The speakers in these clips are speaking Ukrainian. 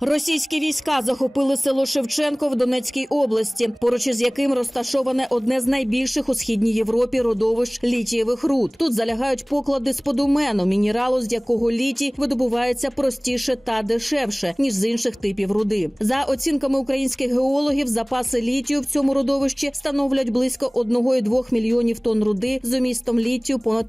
Російські війська захопили село Шевченко в Донецькій області, поруч із яким розташоване одне з найбільших у східній Європі родовищ літієвих руд. Тут залягають поклади сподумену, мінералу, з якого літій видобувається простіше та дешевше ніж з інших типів руди. За оцінками українських геологів, запаси літію в цьому родовищі становлять близько 1,2 мільйонів тонн руди з умістом літію понад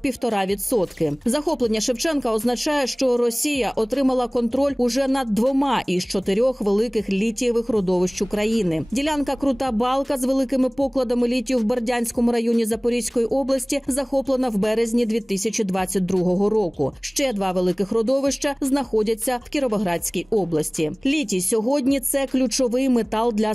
півтора відсотки. Захоплення Шевченка означає, що Росія отримала контроль уже над двома із чотирьох великих літієвих родовищ України. Ділянка Крута Балка з великими покладами літію в Бердянському районі Запорізької області захоплена в березні 2022 року. Ще два великих родовища знаходяться в Кіровоградській області. Літій сьогодні це ключовий метал для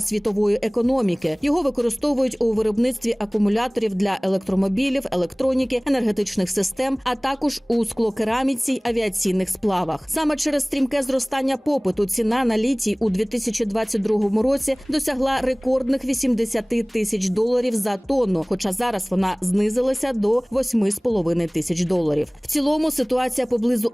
світової економіки. Його використовують у виробництві акумуляторів для електромобілів, електроніки, енергетичних систем, а також у склокераміці авіаційних сплавах. Саме через стрімке зростання попиту ціна на літій у 2022 році досягла рекордних 80 тисяч доларів за тонну. Хоча зараз вона знизилася до 8,5 тисяч доларів. В цілому ситуація поблизу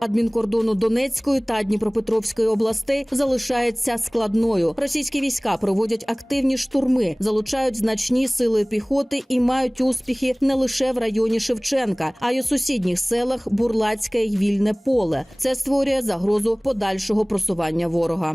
адмінкордону Донецької та Дніпропетровської областей залишається складною. Російські війська проводять активні штурми, залучають значні сили піхоти і мають успіхи не лише в районі Шевченка, а й у сусідніх селах Бурлацьке й Вільне поле. Це створює загрозу подальшого просування ворога.